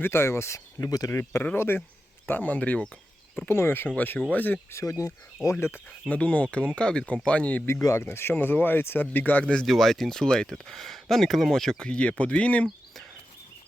Вітаю вас, любителі природи та мандрівок. Пропоную що вашій увазі сьогодні огляд надувного килимка від компанії Big Agnes, що називається Big Agnes Delight Insulated. Даний килимочок є подвійним.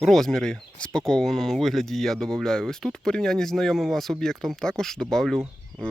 Розміри в спакованому вигляді я додаю ось тут в порівнянні з знайомим вас об'єктом. Також додавлю е,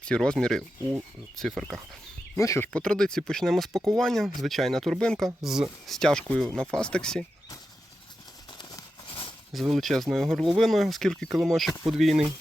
ці розміри у циферках. Ну що ж, по традиції почнемо з пакування. Звичайна турбинка з стяжкою на фастексі з величезною горловиною, оскільки килимочок подвійний.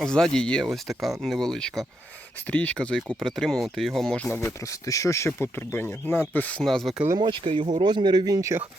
Ззаді є ось така невеличка стрічка, за яку притримувати його можна витрусити. Що ще по турбині? Надпис назва килимочка, його розміри в інчах,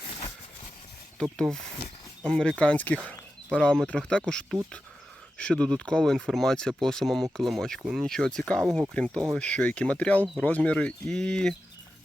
тобто в американських параметрах. Також тут ще додаткова інформація по самому килимочку. Нічого цікавого, крім того, що який матеріал, розміри і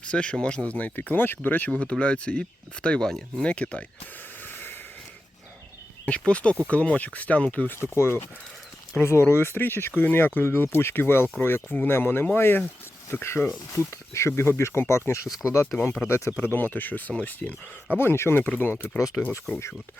все, що можна знайти. Килимочок, до речі, виготовляється і в Тайвані, не Китай. По стоку килимочок стягнутий з такою прозорою стрічечкою, ніякої липучки велкро, як в немо, немає. Так що тут, щоб його більш компактніше складати, вам придеться придумати щось самостійно. Або нічого не придумати, просто його скручувати.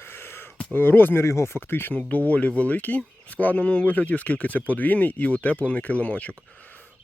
Розмір його фактично доволі великий в складеному вигляді, оскільки це подвійний і утеплений килимочок.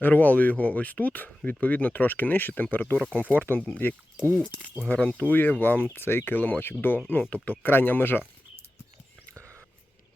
Рвали його ось тут, відповідно, трошки нижче температура комфорту, яку гарантує вам цей килимочок. До, ну, тобто крайня межа.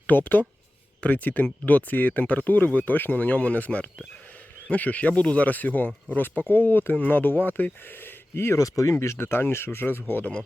Тобто, при цій, до цієї температури ви точно на ньому не змерзете. Ну що ж, я буду зараз його розпаковувати, надувати і розповім більш детальніше вже згодом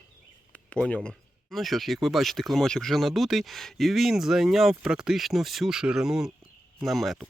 по ньому. Ну що ж, як ви бачите, климочок вже надутий, і він зайняв практично всю ширину намету.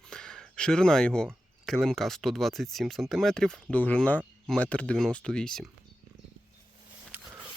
Ширина його килимка 127 см, довжина 1,98 м.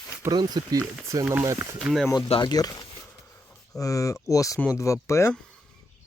В принципі, це намет Nemo Dagger е, Osmo 2P.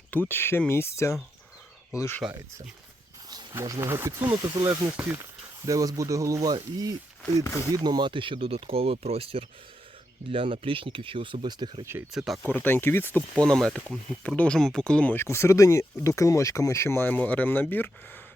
Тут ще місця лишається. Можна його підсунути в залежності, де у вас буде голова, і відповідно мати ще додатковий простір для наплічників чи особистих речей. Це так, коротенький відступ по наметику. Продовжимо по килимочку. Всередині до килимочка ми ще маємо ремнабір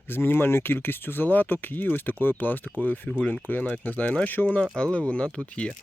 з мінімальною кількістю залаток і ось такою пластиковою фігулінкою. Я навіть не знаю на що вона, але вона тут є.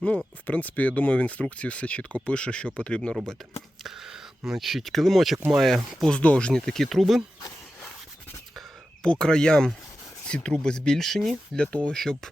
Ну, в принципі, я думаю, в інструкції все чітко пише, що потрібно робити. Значить, Килимочок має поздовжні такі труби. По краям ці труби збільшені для того, щоб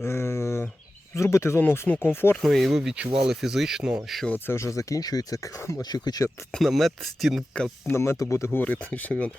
е, зробити зону сну комфортною, і ви відчували фізично, що це вже закінчується. Килимочок, хоча намет, стінка намету буде говорити, що він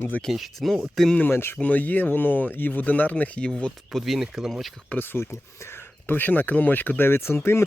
закінчиться. Ну, тим не менш, воно є, воно і в одинарних, і в подвійних килимочках присутнє. Товщина килимочка 9 см.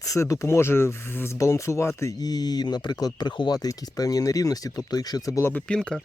Це допоможе збалансувати і, наприклад, приховати якісь певні нерівності. Тобто, якщо це була б пінка,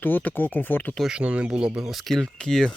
то такого комфорту точно не було б, оскільки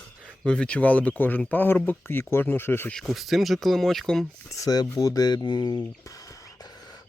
ви відчували б кожен пагорбок і кожну шишечку. З цим же килимочком це буде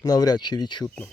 навряд чи відчутно.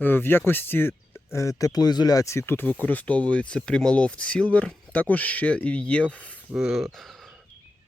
Е, В якості е, теплоізоляції тут використовується Primaloft Silver. Також ще є е,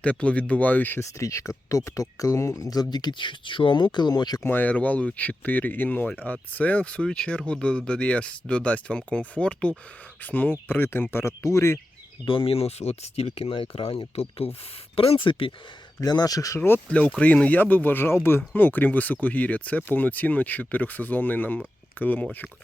тепловідбиваюча стрічка. Тобто килим... завдяки чому килимочок має рвалою 4,0. А це, в свою чергу, додає, додасть вам комфорту сну при температурі до мінус от стільки на екрані. Тобто, в принципі, для наших широт, для України, я би вважав би, ну, крім високогір'я, це повноцінно чотирьохсезонний нам килимочок,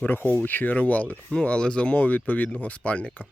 враховуючи ревали. Ну, але за умови відповідного спальника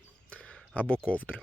або ковдри.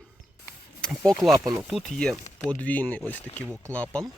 По клапану тут є подвійний ось такий клапан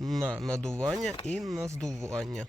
на надування і на здування.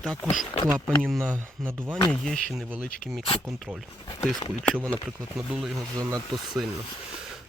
Також в клапані на надування є ще невеличкий мікроконтроль тиску, якщо ви, наприклад, надули його занадто сильно.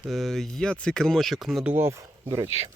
Е, Я цей кермочок надував, до речі.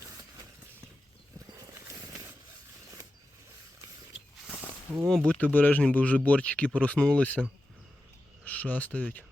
О, будьте обережні, бо вже борчики проснулися. Шастають.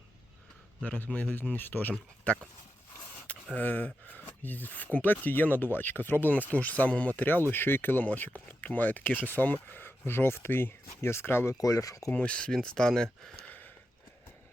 Зараз ми його знищожимо. Так. Е, в комплекті є надувачка, зроблена з того ж самого матеріалу, що і килимочок. Тобто має такий же самий жовтий яскравий колір. Комусь він стане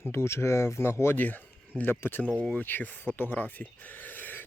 дуже в нагоді для поціновувачів фотографій.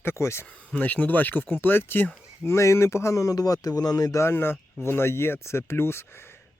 Так ось, значить, надувачка в комплекті. Нею непогано надувати, вона не ідеальна, вона є, це плюс.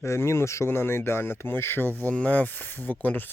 Е, Мінус, що вона не ідеальна, тому що вона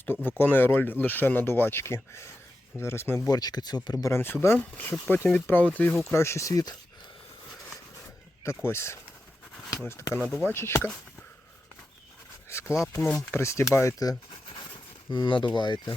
виконує роль лише надувачки. Зараз ми борчики цього приберемо сюди, щоб потім відправити його в кращий світ. Так ось. Ось така надувачечка. З клапаном пристібаєте, надуваєте.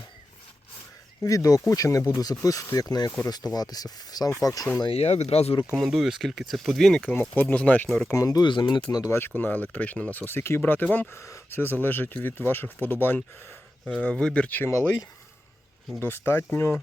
Відео куча не буду записувати, як нею користуватися. Сам факт, що вона є, я відразу рекомендую, оскільки це подвійний килимок, однозначно рекомендую замінити надувачку на електричний насос. Який брати вам, це залежить від ваших вподобань. Е, Вибір чи малий, достатньо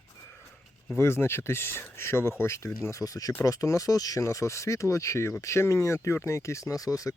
визначитись, що ви хочете від насосу. Чи просто насос, чи насос світло, чи взагалі мініатюрний якийсь насосик,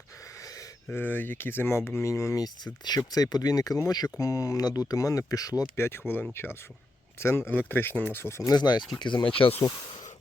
е, який займав би мінімум місця. Щоб цей подвійний килимочок надути, в мене пішло 5 хвилин часу. Це електричним насосом. Не знаю, скільки займе часу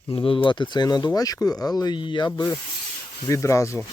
надувати цей надувачкою, але я би відразу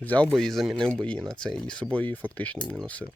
взяв би і замінив би її на це, і з собою її фактично не носив.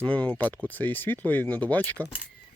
В моєму випадку це і світло, і надувачка,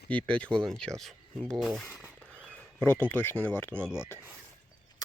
і 5 хвилин часу. Бо ротом точно не варто надувати.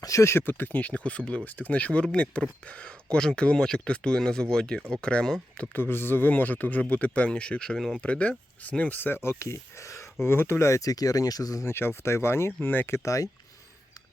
Що ще по технічних особливостях? Значить, виробник кожен килимочок тестує на заводі окремо. Тобто ви можете вже бути певні, що якщо він вам прийде, з ним все окей. Виготовляється, як я раніше зазначав, в Тайвані, не Китай.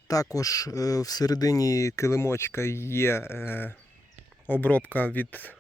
Також е, всередині килимочка є е, обробка від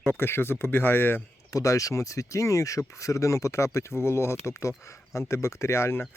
обробка, що запобігає подальшому цвітінню, якщо всередину потрапить волога, тобто антибактеріальна.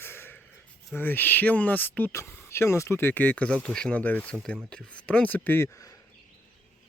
Е, Ще в нас тут, ще в нас тут, як я і казав, товщина 9 см. В принципі,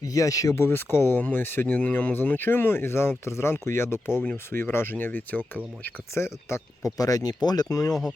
я ще обов'язково ми сьогодні на ньому заночуємо, і завтра зранку я доповню свої враження від цього килимочка. Це так попередній погляд на нього,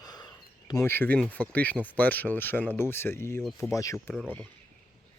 тому що він фактично вперше лише надувся і от побачив природу.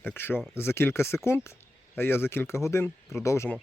Так що за кілька секунд, а я за кілька годин продовжимо.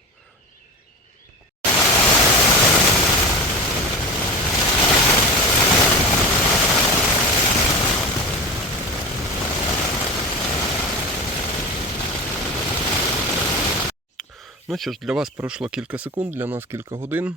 Ну що ж, для вас пройшло кілька секунд, для нас кілька годин.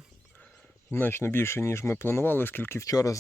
Значно більше, ніж ми планували, оскільки вчора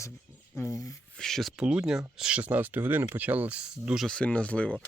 ще з полудня, з 16 години, почалась дуже сильна злива.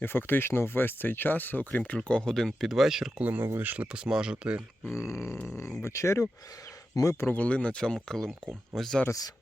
І фактично весь цей час, окрім кількох годин під вечір, коли ми вийшли посмажити вечерю, ми провели на цьому килимку. Ось зараз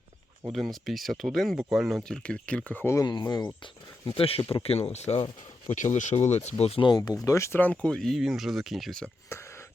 11.51, буквально тільки кілька хвилин ми от не те, що прокинулися, а почали шевелитися, бо знову був дощ зранку і він вже закінчився.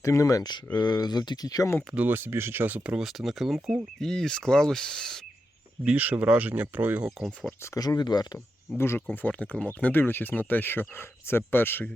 Тим не менш, е, завдяки чому вдалося більше часу провести на килимку і склалось більше враження про його комфорт. Скажу відверто, дуже комфортний килимок. Не дивлячись на те, що це перший,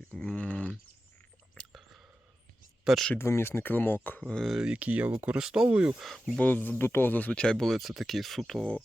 перший двомісний килимок, е, який я використовую, бо до того зазвичай були це такі суто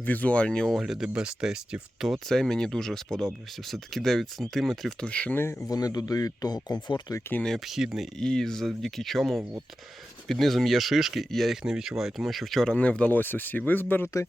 візуальні огляди без тестів, то цей мені дуже сподобався. Все-таки 9 см товщини вони додають того комфорту, який необхідний, і завдяки чому от, під низом є шишки, і я їх не відчуваю, тому що вчора не вдалося всі визбирати.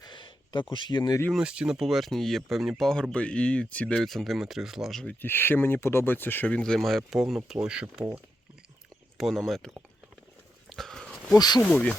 Також є нерівності на поверхні, є певні пагорби, і ці 9 см злажують. І ще мені подобається, що він займає повну площу по, по наметику. По шумові.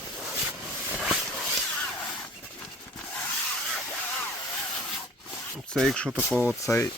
Це якщо такого цей,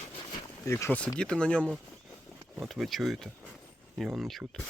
якщо сидіти на ньому, от ви чуєте, його не чути.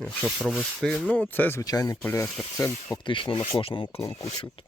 Якщо провести, ну це звичайний поліестер, це фактично на кожному килимку чути.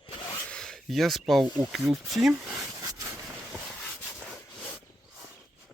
Я спав у квілці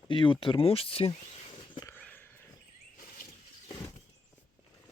і у термушці.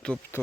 Тобто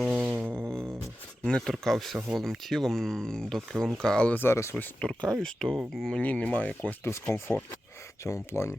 не торкався голим тілом до килимка, але зараз ось торкаюсь, то мені немає якогось дискомфорту в цьому плані.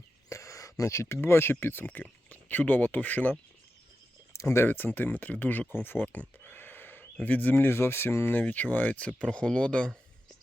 Значить, підбиваючи підсумки. Чудова товщина 9 см, дуже комфортно. Від землі зовсім не відчувається прохолода.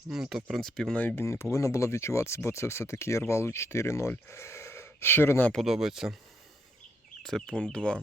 Ну, то, в принципі, вона і не повинна була відчуватися, бо це все-таки Ярвалу 4.0. Ширина подобається. Це пункт 2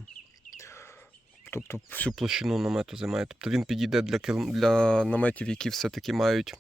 тобто всю площину намету займає. Тобто він підійде для, для наметів, які все-таки мають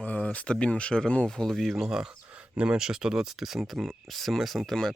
е, стабільну ширину в голові і в ногах, не менше 127 см.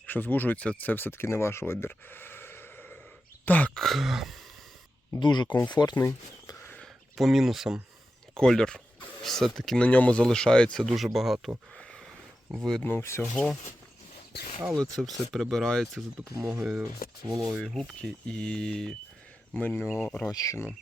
Якщо звужується, це все-таки не ваш вибір. Так, дуже комфортний. По мінусам колір. Все-таки на ньому залишається дуже багато видно всього. Але це все прибирається за допомогою вологої губки і мильного розчину.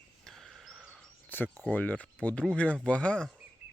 це колір. По-друге, вага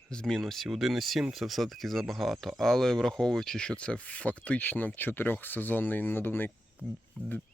з мінусів 1,7 це все-таки забагато. Але враховуючи, що це фактично чотирьохсезонний надувний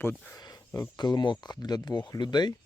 е, килимок для двох людей,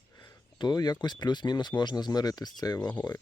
то якось плюс-мінус можна змирити з цією вагою.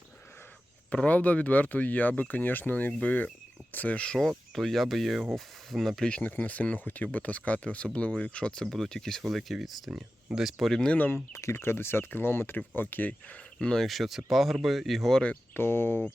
Правда, відверто, я би, звісно, якби це що, то я би його в наплічник не сильно хотів би таскати, особливо якщо це будуть якісь великі відстані. Десь по рівнинам кілька десят кілометрів, окей. Ну якщо це пагорби і гори, то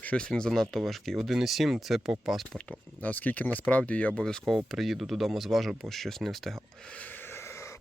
щось він занадто важкий. 1,7 це по паспорту. А скільки насправді я обов'язково приїду додому зважу, бо щось не встигав.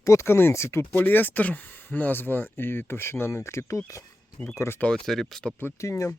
По тканинці тут поліестер, назва і товщина нитки тут. Використовується ріпстоплетіння.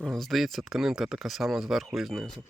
Е, Здається, тканинка така сама зверху і знизу.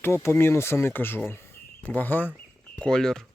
То по мінусам і кажу. Вага, колір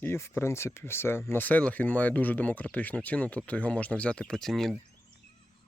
і, в принципі, все. На сейлах він має дуже демократичну ціну, тобто його можна взяти по ціні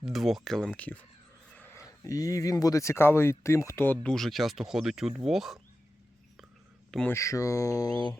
двох килимків. І він буде цікавий тим, хто дуже часто ходить у двох, тому що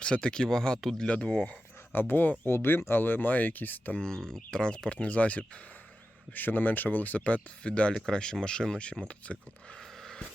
все-таки вага тут для двох. Або один, але має якийсь там транспортний засіб, що не менше велосипед, в ідеалі краще машину чи мотоцикл.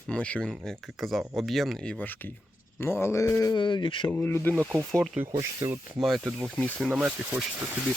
Тому що він, як я казав, об'ємний і важкий. Ну, але якщо ви людина комфорту і хочете, от маєте двохмісний намет і хочете собі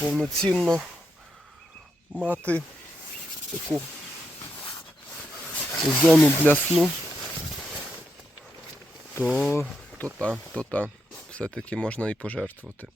повноцінно мати таку зону для сну, то, то та, то та. Все-таки можна і пожертвувати.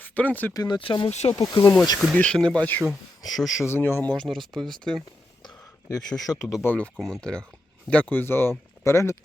В принципі, на цьому все по килимочку. Більше не бачу, що, що за нього можна розповісти. Якщо що, то додавлю в коментарях. Дякую за перегляд.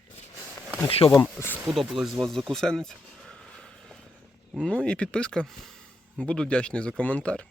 Якщо вам сподобалось з вас закусенець. Ну і підписка. Буду вдячний за коментар.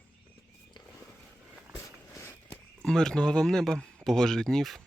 Мирного вам неба, погожих днів.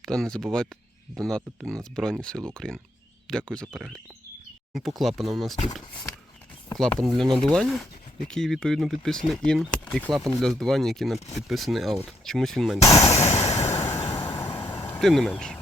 Та не забувайте донатити на Збройні Сили України. Дякую за перегляд. По клапанам у нас тут клапан для надування, який відповідно підписаний IN, і клапан для здування, який підписаний OUT. Чомусь він менший. Тим не менше.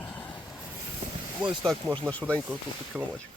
Ось так можна швиденько тут килимочок.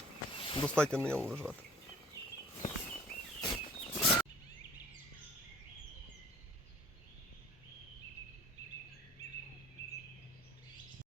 Достатньо на ньому лежати.